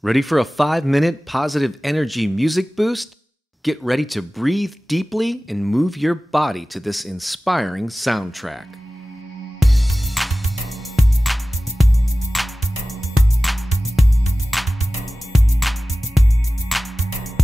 Ready for a five minute positive energy music boost? Get ready to breathe deeply and move your body to this inspiring soundtrack.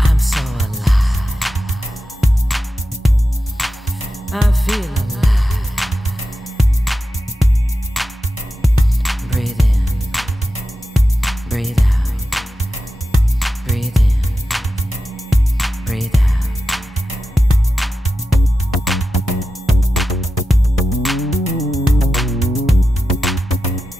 I'm so alive. I feel alive.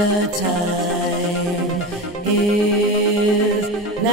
The time is now.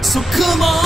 So come on.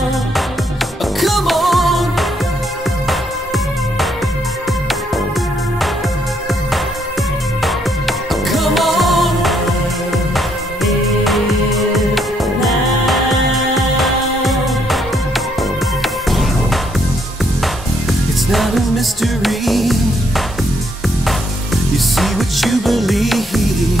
You see what you believe,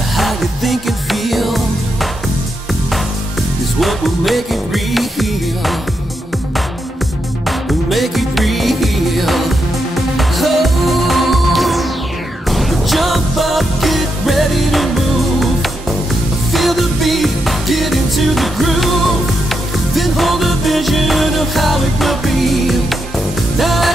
how you think is what will make it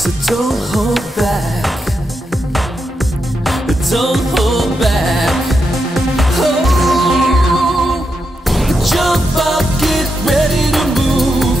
So don't hold back. Don't hold back. Oh, jump up, get ready to move.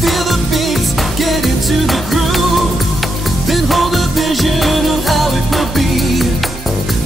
Feel the beats, get into the groove. Then hold a vision of how it will be.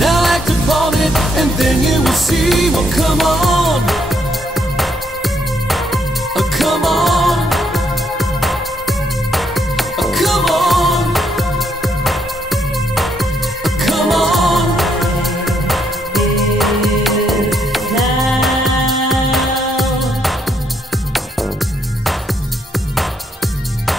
Now act upon it, and then you will see. Well, come on.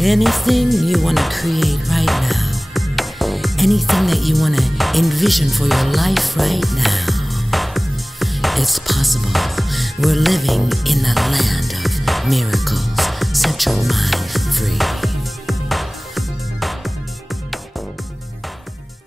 Anything you want to create right now, anything that you want to envision for your life right now, it's possible. We're living in the land of miracles. Set your mind free.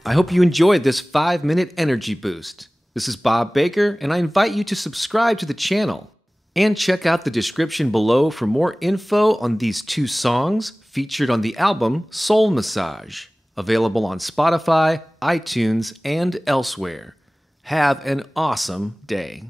I hope you enjoyed this five minute energy boost. This is Bob Baker, and I invite you to subscribe to the channel and check out the description below for more info on these two songs featured on the album Soul Massage, available on Spotify, iTunes, and elsewhere. Have an awesome day.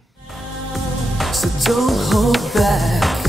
So don't hold back.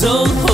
Don't hold.